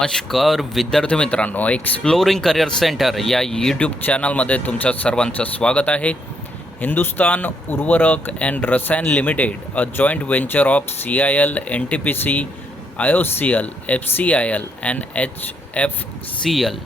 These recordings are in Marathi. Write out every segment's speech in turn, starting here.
नमस्कार विद्यार्थी मित्रांनो. एक्सप्लोरिंग करिअर सेंटर या यूट्यूब चॅनलमध्ये तुमच्या सर्वांचं स्वागत आहे. Hindustan Urvarak and Rasayan limited a joint venture of C I L N T P C I O C L F C I L and H F C L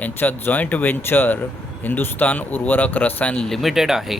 यांच्या joint venture Hindustan Urvarak Rasayan limited आहे.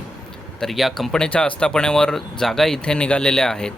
तर या कंपनीच्या आस्थापनेवर जागा इथे निघालेल्या आहेत.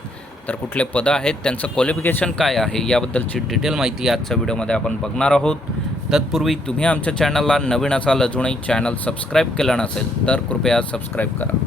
तर कुठले पदं आहेत त्यांचं क्वालिफिकेशन काय आहे याबद्दलची डिटेल माहिती आजच्या व्हिडिओमध्ये आपण बघणार आहोत. तत्पूर्वी तुम्ही आमच्या चॅनलला नवीन असाल अजूनही चॅनल सबस्क्राईब केलं नसेल तर कृपया सबस्क्राईब करा.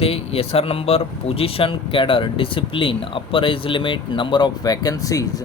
ते S R number position cadre discipline upper age limit number of vacancies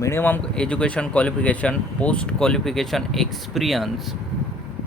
minimum education qualification post qualification experience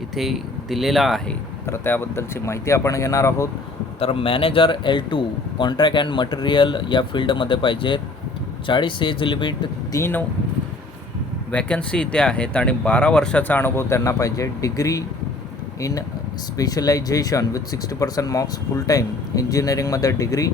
इथे दिलेला आहे. तर त्याबद्दलची माहिती आपण घेणार आहोत. तर manager L two contract and material या फील्डमध्ये पाहिजेत. चाळीस एज लिमिट तीन वॅकन्सी इथे आहेत आणि बारा वर्षाचा अनुभव त्यांना पाहिजे. Degree in specialisation with sixty percent marks full time इंजिनिअरिंगमध्ये degree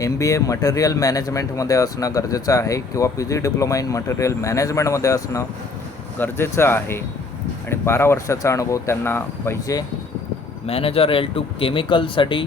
M B A material मॅनेजमेंटमध्ये असणं गरजेचं आहे किंवा P G diploma in material मॅनेजमेंटमध्ये असणं गरजेचं आहे आणि बारा वर्षाचा अनुभव त्यांना पाहिजे. मॅनेजर एल टू केमिकलसाठी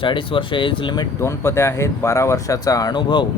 चाळीस वर्ष एज लिमिट दोन पदे आहेत बारा वर्षाचा अनुभव.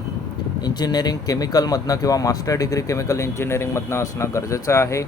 इंजिनिअरिंग केमिकलमधनं किंवा मास्टर डिग्री केमिकल इंजिनिअरिंगमधनं असणं गरजेचं आहे.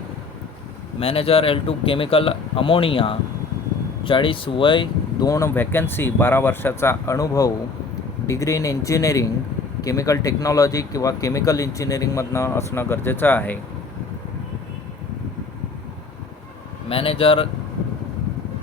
Manager L two chemical ammonia चाळीस वय दोन व्हॅकन्सी बारा वर्षाचा अनुभव. Degree in engineering chemical technology किंवा केमिकल इंजिनिअरिंगमधनं असणं गरजेचं आहे. मॅनेजर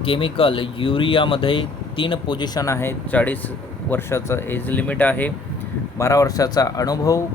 केमिकल युरियामध्ये तीन पोझिशन आहेत चाळीस वर्षाचं एज लिमिट आहे. बारा वर्षाचा अनुभव.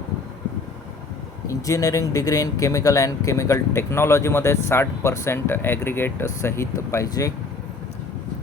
Engineering degree in chemical and chemical टेक्नॉलॉजीमध्ये साठ पर्सेंट ॲग्रिगेट सहित पाहिजे.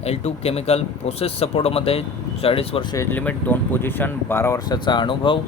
एल टू केमिकल प्रोसेस सपोर्टमध्ये चाळीस वर्ष एज लिमिट दोन पोझिशन बारा वर्षाचा अनुभव.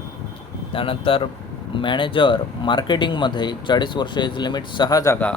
त्यानंतर मॅनेजर मार्केटिंगमध्ये चाळीस वर्ष एज लिमिट सहा जागा.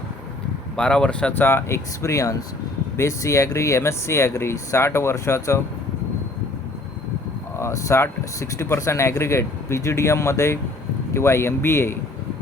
बारा वर्षाचा experience BSc agri M S C agri साठ वर्षाचं साठ sixty percent aggregate P G D एममध्ये किंवा M B A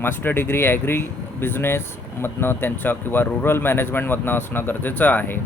master degree agri बिझनेसमधनं त्यांच्या किंवा रुरल मॅनेजमेंटमधनं असणं गरजेचं आहे.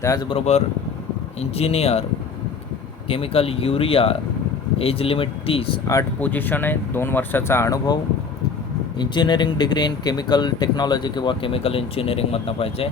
त्याचबरोबर engineer chemical urea age limit तीस आठ पोझिशन आहे दोन वर्षाचा अनुभव. Engineering degree in chemical technology किंवा केमिकल इंजिनिअरिंगमधनं पाहिजे.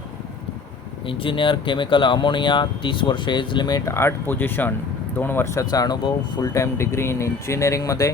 इंजिनियर केमिकल अमोनिया तीस वर्ष एज लिमिट आठ पोझिशन दोन वर्षाचा अनुभव फुल टाईम डिग्री इन इंजिनिअरिंगमध्ये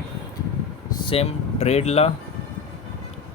सेम ट्रेडला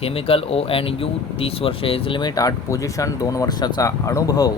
केमिकल ओ अँड यू तीस वर्ष एज लिमिट आठ पोझिशन दोन वर्षाचा अनुभव.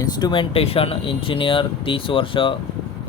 इन्स्ट्रुमेंटेशन इंजिनियर तीस वर्ष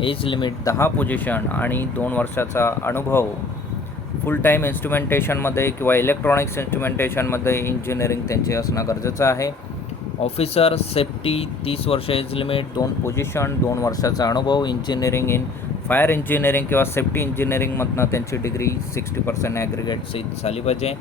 एज लिमिट दहा पोझिशन आणि दोन वर्षाचा अनुभव. फुल टाईम इन्स्ट्रुमेंटेशनमध्ये किंवा इलेक्ट्रॉनिक्स इन्स्ट्रुमेंटेशनमध्ये इंजिनिअरिंग त्यांचे असणं गरजेचं आहे. ऑफिसर सेफ्टी तीस वर्ष एज लिमिट दोन पोझिशन दोन वर्षाचा अनुभव इंजिनिअरिंग इन फायर इंजिनिअरिंग किंवा सेफ्टी इंजिनिअरिंगमधनं त्यांची डिग्री सिक्स्टी पर्सेंट ॲग्रिगेट सीट झाली पाहिजे.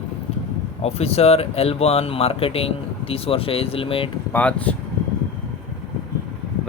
ऑफिसर एल वन मार्केटिंग तीस वर्ष एज लिमिट पाच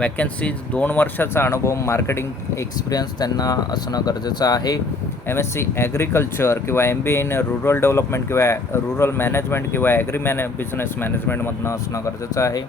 वॅकन्सीज दोन वर्षाचा अनुभव मार्केटिंग एक्सपिरियन्स त्यांना असणं गरजेचं आहे. एम एस सी ॲग्रिकल्चर किंवा M B in rural development किंवा रुरल मॅनेजमेंट किंवा ॲग्री मॅने बिझनेस मॅनेजमेंटमधनं असणं गरजेचं आहे.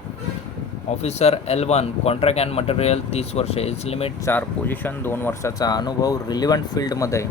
Officer L one contract and material तीस वर्ष. एज लिमिट चार पोझिशन दोन वर्षाचा अनुभव रिलिव्हंट फील्डमध्ये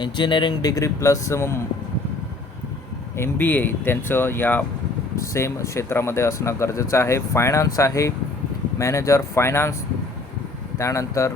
engineering degree plus M B A त्यांचं या सेम क्षेत्रामध्ये असणं गरजेचं आहे. फायनान्स आहे. मॅनेजर फायनान्स त्यानंतर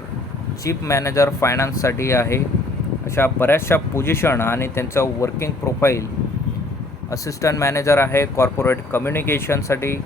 चीफ मॅनेजर फायनान्ससाठी आहे. अशा बऱ्याचशा पोझिशन आणि त्यांचं वर्किंग प्रोफाईल असिस्टंट मॅनेजर आहे कॉर्पोरेट कम्युनिकेशनसाठी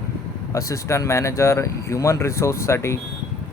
असिस्टंट मॅनेजर ह्युमन रिसोर्ससाठी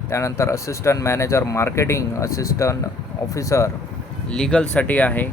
त्यानंतर assistant manager marketing assistant officer लिगलसाठी आहे.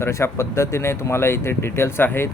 तर अशा पद्धतीने तुम्हाला इथे डिटेल्स आहेत.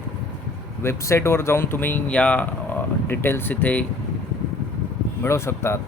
वेबसाईटवर जाऊन तुम्ही या डिटेल्स इथे मिळवू शकतात.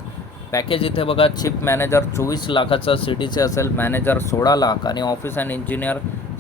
पॅकेज इथे बघा चिप मॅनेजर चोवीस लाखाचं सी डी सी असेल मॅनेजर सोळा लाख आणि ऑफिस अँड इंजिनियर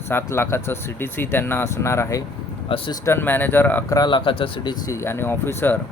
सात लाखाचं सी डी सी त्यांना असणार आहे. असिस्टंट मॅनेजर अकरा लाखाचं सी डी सी आणि ऑफिसर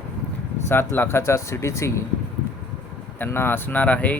सात लाखाचा सी डी सी त्यांना असणार आहे.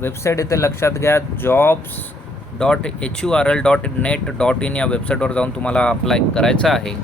वेबसाईट इथे लक्षात घ्या jobs dot H U R L dot net dot in या वेबसाईटवर जाऊन तुम्हाला अप्लाय करायचं आहे.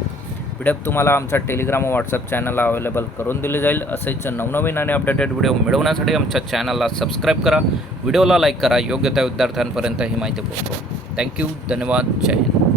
पी डी एफ तुम्हाला आमच्या टेलिग्राम व व्हॉट्सअप चॅनलला अवेलेबल करून दिले जाईल. असेच नवनवीन आणि अपडेटेड व्हिडिओ मिळवण्यासाठी आमच्या चॅनलला सबस्क्राईब करा. व्हिडिओला लाईक करा. योग्य त्या विद्यार्थ्यांपर्यंत ही माहिती पोहोचवा. थँक्यू धन्यवाद. जय हिंद.